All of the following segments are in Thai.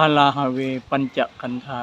าลาฮาเวปัญจขันธา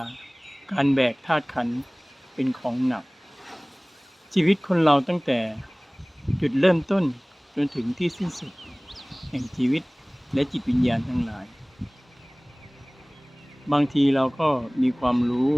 การแบกธาตุขันธ์เป็นของหนัก ชีวิตคนเราตั้งแต่จุดเริ่มต้นจนถึงที่สิ้นสุด แห่งชีวิตและจิตวิญญาณทั้งหลาย บางทีเราก็มีความรู้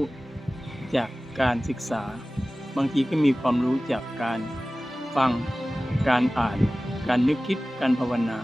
จากการศึกษา บางทีก็มีความรู้จากการฟัง การอ่าน การนึกคิด การภาวนา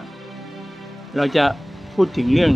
เราจะพูดถึงเรื่อง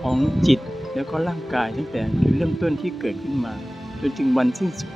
ของจิตแล้วก็ร่างกายตั้งแต่จุดเริ่มต้นที่เกิดขึ้นมา จนถึงวันสิ้นสุด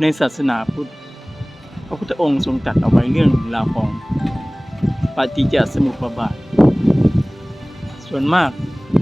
ในศาสนาพุทธ พระพุทธองค์ทรงตรัสเอาไว้เรื่องราวของปฏิจจสมุปบาท ส่วนมาก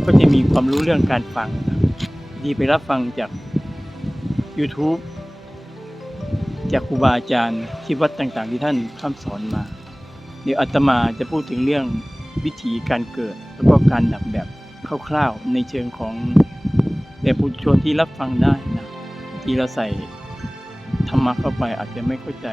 ก็จะมีความรู้เรื่องการฟัง ดีไปรับฟังจาก YouTube จากครูบาอาจารย์ที่วัดต่างๆ ที่ท่านท่านสอนมา เดี๋ยวอาตมาจะพูดถึงเรื่อง วิธีการเกิด แล้วก็การดับแบบคร่าวๆในเชิงของแบบปุถุชนที่รับฟังได้นะที่เราใส่ธรรมะเข้าไปอาจจะไม่เข้าใจ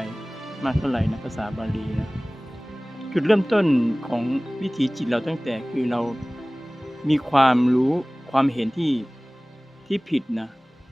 มากเท่าไหร่นะภาษาบาลีนะจุดเริ่มต้นของวิถีจิตเราตั้งแต่คือเรามีความรู้ความเห็นที่ที่ผิดนะ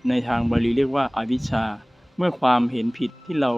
ในทางบาลีเรียกว่าอาวิชชา เมื่อความเห็นผิดที่เรา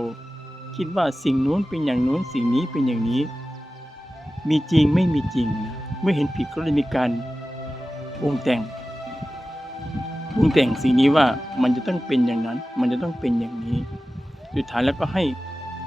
คิดว่าสิ่งนู้นเป็นอย่างนู้นสิ่งนี้เป็นอย่างนี้ มีจริงไม่มีจริงนะเมื่อเห็นผิดก็เลยมีการปรุงแต่งปรุงแต่งสิ่งนี้ว่ามันจะต้องเป็นอย่างนั้น มันจะต้องเป็นอย่างนี้ สุดท้ายแล้วก็ให้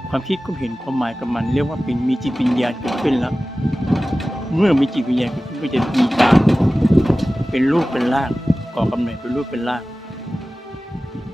ความคิดความเห็นความหมายกับมัน เรียกว่าเป็นมีจิตวิญญาณเกิดขึ้นแล้ว เมื่อมีจิตวิญญาณเกิดขึ้นก็จะมีการเป็นรูปเป็นร่างก่อกำเนิดเป็นรูปเป็นร่าง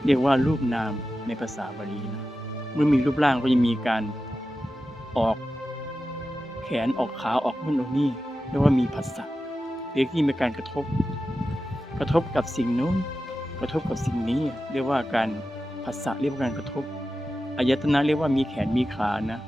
เรียกว่ารูปนามในภาษาบาลีนะเมื่อมีรูปร่างก็จะมีการออก นออกขาออกนู่นออกนี่เรียกว่ามีผัสสะเรียกที่มีการกระทบ กระทบกับสิ่งนู้นกระทบกับสิ่งนี้ เรียกว่าการผัสสะเรียกว่าการกระทบอายตนะเรียกว่ามีแขนมีขานะ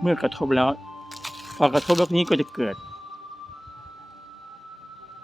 เมื่อกระทบแล้ว พอกระทบแล้วนี้ก็จะเกิด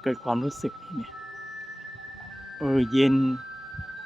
เกิดความรู้สึกนี่เนี่ยเออเย็น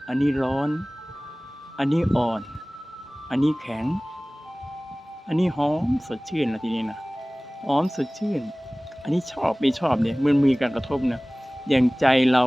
อันนี้ร้อน อันนี้อ่อน อันนี้แข็ง อันนี้หอมสดชื่นนะทีนี้นะหอมสดชื่น อันนี้ชอบไม่ชอบเนี่ยมันมีการกระทบนะอย่างใจเรา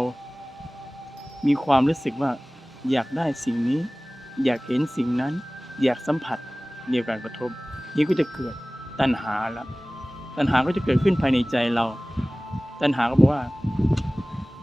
มีความรู้สึกว่า อยากได้สิ่งนี้ อยากเห็นสิ่งนั้น อยากสัมผัสเดียวกันกระทบ นี้ก็จะเกิดตัณหาล้วตัณหาก็จะเกิดขึ้นภายในใจเรา ตัณหาก็บอกว่า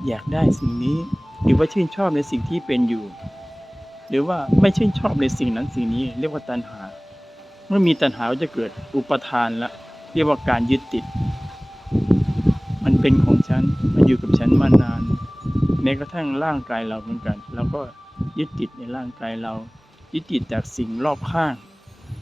อยากได้สิ่งนี้ หรือว่าชื่นชอบในสิ่งที่เป็นอยู่ หรือว่าไม่ชื่นชอบในสิ่งนั้นสิ่งนี้ เรียกว่าตัณหา มื่อมีตัณหาก็จะเกิดอุปทานละเรียกว่าการยึดติด มันเป็นของฉัน มันอยู่กับฉันมานาน แม้กระทั่งร่างกายเราเหมือนกันเราก็ยึดติดในร่างกายเรา ยึดติดจากสิ่งรอบข้าง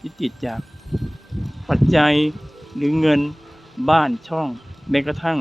ยึดติดจากปัจจัยหรือเงินบ้านช่อง แม้กระทั่ง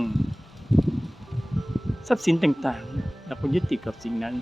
ทรัพย์สินต่างๆเราก็ยึดติดกับสิ่งนั้น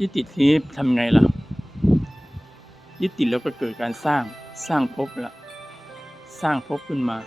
ยึดติดทีนี้ทำไงล่ะ ยึดติดแล้วก็เกิดการสร้างสร้างภพละสร้างภพขึ้นมา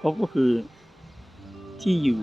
ภพก็คือที่อยู่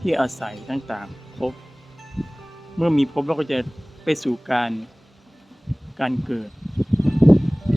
ที่อาศัยต่างๆภพเมื่อมีภพเราก็จะไปสู่การการเกิด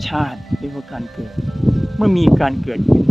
ชาติเรียกว่าการเกิด เมื่อมีการเกิดขึ้น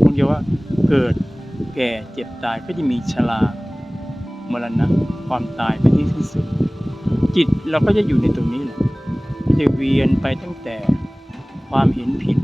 ผมเรียกว่าเกิดแก่เจ็บตายก็จะมีชรามรณะความตายเป็นที่สิ้นสุด จิตเราก็จะอยู่ในตรงนี้แหละ จะเวียนไปตั้งแต่ความเห็นผิด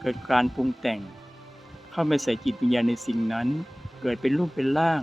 เกิดการปรุงแต่ง เข้าไปใส่จิตวิญญาณในสิ่งนั้น เกิดเป็นรูปเป็นร่าง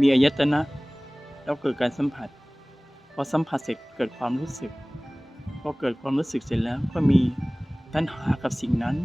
มีอายตนะ แล้วเกิดการสัมผัสพอสัมผัสเสร็จเกิดความรู้สึกพอเกิดความรู้สึกเสร็จแล้วก็มีตัณหากับสิ่งนั้น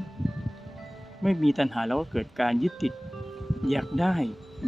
ไม่มีตัณหาแล้วก็เกิดการยึดติด อยากได้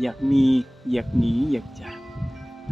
อยากมี อยากหนี อยากจาก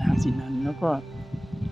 ทางสิ่งนั้นแล้วก็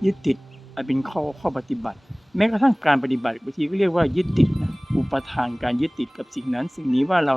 ยึดติด อันเป็นข้อข้อปฏิบัติ แม้กระทั่งการปฏิบัติบางทีก็เรียกว่ายึดติดนะอุปทานการยึดติดกับสิ่งนั้น สิ่งนี้ว่าเรา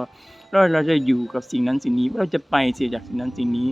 เราเราจะอยู่กับสิ่งนั้นสิ่งนี้ว่าเราจะไปเสียจากสิ่งนั้นสิ่งนี้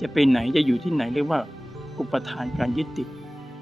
จะไปไหนจะอยู่ที่ไหนเรียกว่าอุปทานการยึดติด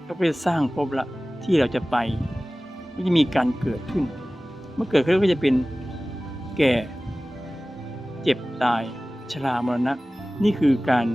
ก็ไปสร้างภพละที่เราจะไปก็จะมีการเกิดขึ้น เมื่อเกิดขึ้นก็จะเป็นแก่ เจ็บตายชรามรณะ นี่คือการ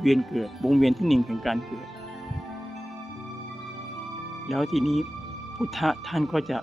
เวียนเกิดวงเวียนที่หนึ่งของการเกิด แล้วทีนี้พุทธะท่านก็จะ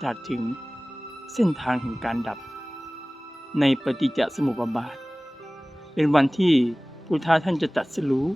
ตรัสถึงเส้นทางแห่งการดับ ในปฏิจจสมุปบาท เป็นวันที่พุทธะท่านจะตัดสรู้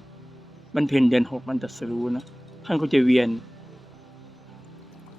บรรเพ็ญเดือนหกมันตัดสรู้นะท่านก็จะเวียน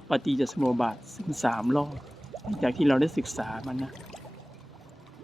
ปฏิจจสมุปบาทถึงสามรอบหลังจากที่เราได้ศึกษามันนะ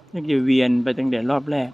ท่านจะเวียนไปตั้งแต่รอบแรก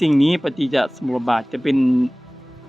สิ่งนี้ปฏิจจสมุปบาทจะเป็น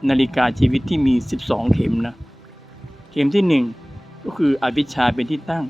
นาฬิกาชีวิตที่มี 12 เข็มนะ เข็มที่หนึ่งก็คืออวิชชาเป็นที่ตั้ง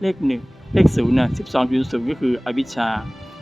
เลขหนึ่งเลขศูนย์นะสิบสองจุดศูนย์ก็คืออวิชชา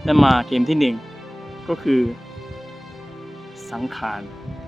และมาเข็มที่หนึ่งก็คือ สังขาร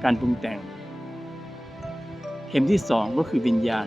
การปรุงแต่ง เข็มที่สองก็คือวิญญาณ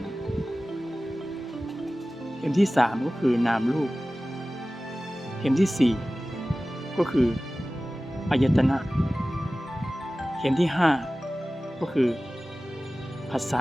เข็มที่สามก็คือนามรูป เข็มที่สี่ก็คืออายตนะ ข็มที่ 5 ก็คือผัสสะ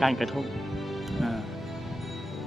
การกระทบ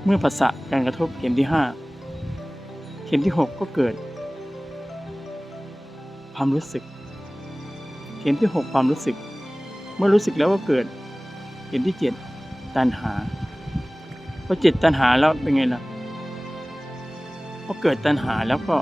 เมื่อผัสสะการกระทบเข็มที่ 5 เข็มที่ 6 ก็เกิด ความรู้สึก เข็มที่ 6 ความรู้สึก เมื่อรู้สึกแล้วก็เกิด เข็มที่ 7 ตัณหาพอเจ็ดตัณหาแล้วเป็นไงล่ะพอเกิดตัณหาแล้วก็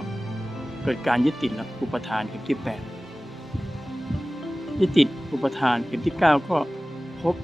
เกิดการยึดติดแล้วอุปทานเข็มที่ 8 ที่ติดอุปทานเข็มที่ 9 ก็พบ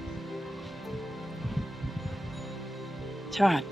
ชาติ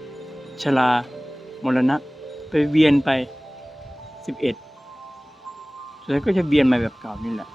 ชลา มรณะ ไปเวียนไป 11 แล้วก็จะเวียนมาแบบเก่านี่แหละ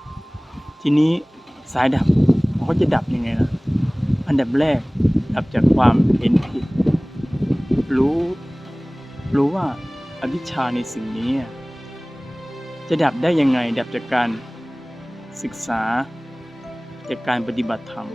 ทีนี้สายดับเขาจะดับยังไงล่ะ อันดับแรก ดับจากความเห็นผิด รู้ รู้ว่าอวิชชาในสิ่งนี้ จะดับได้ยังไง ดับจากการ ศึกษาจากการปฏิบัติธรรม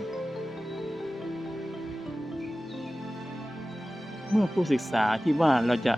เมื่อผู้ศึกษาที่ว่าเราจะ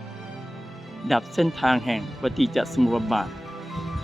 ดับเส้นทางแห่งปฏิจจสมุปบาท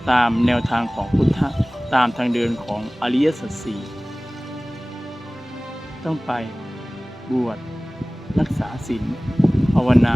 ตามแนวทางของพุทธะตามทางเดินของอริยสัจสี่ต้องไปบวชรักษาศีลภาวนา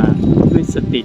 ด้วยสติ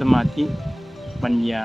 สมาธิ ปัญญา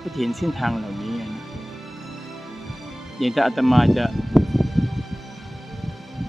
ก็จะเห็นเส้นทางเหล่านี้ อย่างที่อาตมาจะ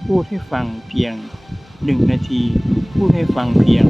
พูดให้ฟังเพียงหนึ่งนาที พูดให้ฟังเพียง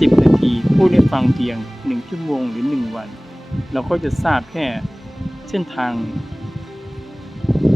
สิบนาที พูดให้ฟังเพียงหนึ่งชั่วโมงหรือหนึ่งวัน เราก็จะทราบแค่เส้นทาง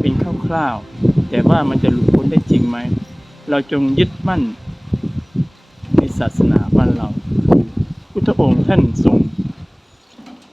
เป็นคร่าวๆแต่ว่ามันจะหลุดพ้นได้จริงไหม เราจงยึดมั่น ในศาสนาบ้านเราพุทธองค์ท่านทรง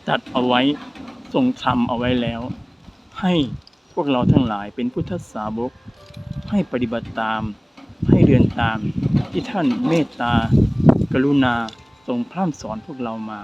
ตัดเอาไว้ทรงทำเอาไว้แล้ว ให้ พวกเราทั้งหลายเป็นพุทธสาวก ให้ปฏิบัติตาม ให้เรียนตามที่ท่านเมตตา กรุณาทรงพร่ำสอนพวกเรามา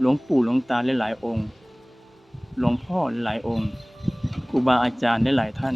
หลวงปู่หลวงตาหลายๆองค์ หลวงพ่อหลายองค์ครูบาอาจารย์หลายท่าน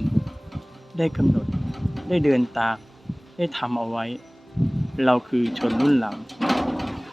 ได้กำหนดได้เดินตามได้ทำเอาไว้ เราคือชนรุ่นหลัง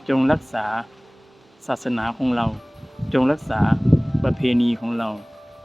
จงรักษาศาสนาของเรา จงรักษา ประเพณีของเรา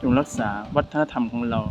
จงรักษาวัฒนธรรมของเรา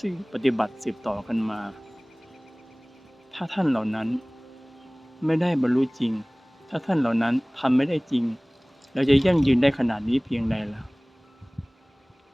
ซึ่งปฏิบัติสืบต่อกันมา ถ้าท่านเหล่านั้นไม่ได้บรรลุจริง ถ้าท่านเหล่านั้นทำไม่ได้จริง เราจะยั่งยืนได้ขนาดนี้เพียงใดล่ะ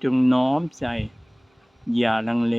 จงน้อมใจ อย่าลังเล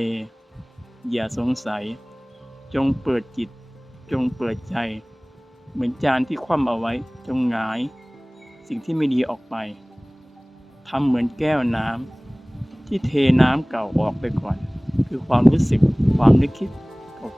อย่าสงสัย จงเปิดจิต จงเปิดใจ เหมือนจานที่คว่ำเอาไว้ จงหงาย สิ่งที่ไม่ดีออกไป ทำเหมือนแก้วน้ำที่เทน้ำเก่าออกไปก่อน คือความรู้สึกความนึกคิด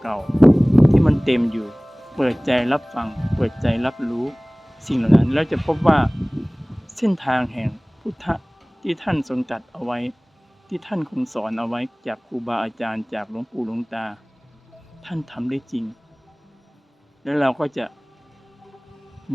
เก่าๆที่มันเต็มอยู่ เปิดใจรับฟัง เปิดใจรับรู้สิ่งเหล่านั้น แล้วจะพบว่าเส้นทางแห่งพุทธะที่ท่านทรงตัดเอาไว้ ที่ท่านคงสอนเอาไว้จากครูบาอาจารย์จากหลวงปู่หลวงตา ท่านทำได้จริง แล้วเราก็จะ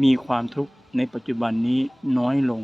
มีความทุกข์ในปัจจุบันนี้น้อยลง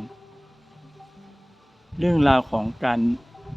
เรื่องราวของการ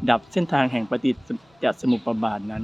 ดับเส้นทางแห่งปฏิจจสมุปบาทนั้น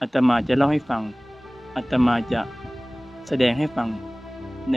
อาตมาจะเล่าให้ฟังอาตมาจะแสดงให้ฟังใน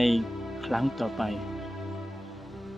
ครั้งต่อไป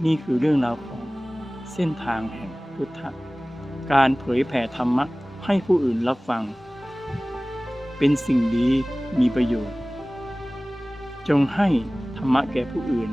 นี่คือเรื่องราวของเส้นทางแห่งพุทธการเผยแผ่ธรรมะให้ผู้อื่นรับฟัง เป็นสิ่งดีมีประโยชน์ จงให้ธรรมะแก่ผู้อื่น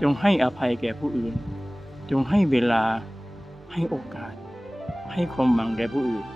จงให้อภัยแก่ผู้อื่น จงให้เวลาให้โอกาส ให้ความหวังแก่ผู้อื่น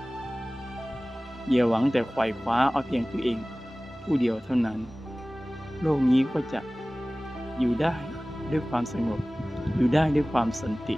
อย่าหวังแต่ไขว่คว้าเอาเพียงตัวเอง ผู้เดียวเท่านั้น โลกนี้ก็จะอยู่ได้ด้วยความสงบ อยู่ได้ด้วยความสันติ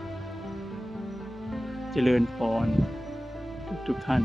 เจริญพรทุกๆท่าน